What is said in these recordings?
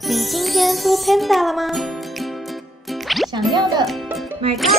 你今天敷 panda 了吗？想要的买到了。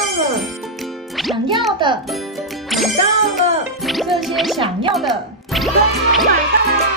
想要的买到了。这些想要的。都买到了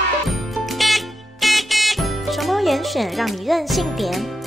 熊猫严选让你任性点。